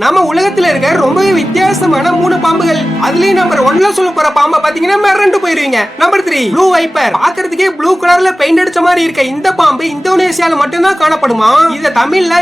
நம்ம உலகத்துல இருக்க ரொம்பவே வித்தியாசமான மூணு பாம்புகள். அதுலயும் நம்பர் ஒன்ல சொல்ல போற பாம்பை பாத்தீங்கன்னா மிரண்டு போயிருவீங்க. நம்பர் த்ரீ ப்ளூ வைப்பர் பாக்குறதுக்கே ப்ளூ கலர்ல பெயிண்ட் அடிச்ச மாதிரி இருக்க இந்த பாம்பு இந்த இந்தோனேசியால மட்டும்தான் காணப்படுமா? இத தமிழ்ல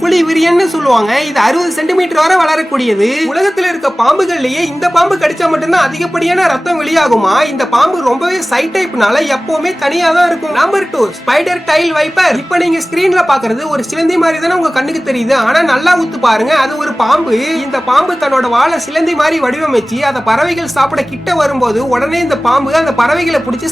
குழி விரியன்னு சொல்லுவாங்க. இது அறுபது சென்டிமீட்டர் வரை வளரக்கூடியது. உலகத்துல இருக்க பாம்புகள்லயே இந்த பாம்பு கடிச்சா மட்டும்தான் அதிகப்படியான ரத்தம் வெளியாகுமா? இந்த பாம்பு ரொம்பவே சைட் டைப்னால எப்பவுமே தனியா தான் இருக்கும். Number two spider tail viper இப்ப நீங்க ஸ்கிரீன்ல பாக்குறது ஒரு சிலந்தி மாதிரி தானே உங்க கண்ணுக்கு தெரியுது. ஆனா நல்லா ஊத்து பாருங்க அது ஒரு பாம்பு. இந்த பாம்பு தன்னோட வாழை சிலந்தி மாதிரி வடிவமைச்சு அதை பறவைகள் சாப்பிட கிட்ட வரும்போது உடனே இந்த பாம்பு அந்த பறவைகளை பிடிச்சி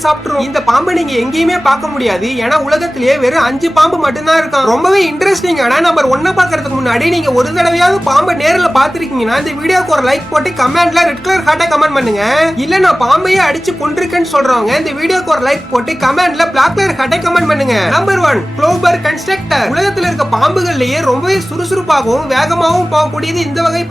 சாப்பிட்டுரும். இந்த பாம்பு நீங்க எங்கேயுமே பார்க்க முடியாது. ஏன்னா உலகத்திலேயே வெறும் அஞ்சு பாம்பு மட்டும்தான் இருக்கான். ரொம்பவே இன்ட்ரெஸ்டிங் ஆனா நம்பர் ஒன்னை பாக்குறதுக்கு முன்னாடி நீங்க ஒரு தடவையாவது பாம்பை நேரில் பாத்திருக்கீங்கன்னா இந்த வீடியோக்கு ஒரு லைக் போட்டு கமெண்ட்ல ரெட் கலர் ஹார்ட்டா கமெண்ட் பண்ணுங்க. இல்ல நான் பாம்பையே அடிச்சு கொண்டிருக்கேன்னு சொல்றவங்க இந்த வீடியோக்கு ஒரு லைக் போட்டு கமெண்ட்ல பிளாக் கலர் ஹார்ட்டை கமெண்ட் பண்ணுங்க. நம்பர் ஒன் குளோபர் கன்ஸ்ட்ரக்டர் உலகத்துல இருக்க பாம்புகள்லயே ரொம்பவே சுறுசுறுப்பாகவும் வேகமாகவும் போகக்கூடியது இந்த வகை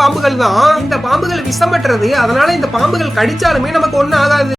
பாம்புகள் தான். இந்த பாம்புகள் விஷமற்றது. அதனால இந்த பாம்புகள் கடிச்சாலுமே நமக்கு ஒன்றும் ஆகாது.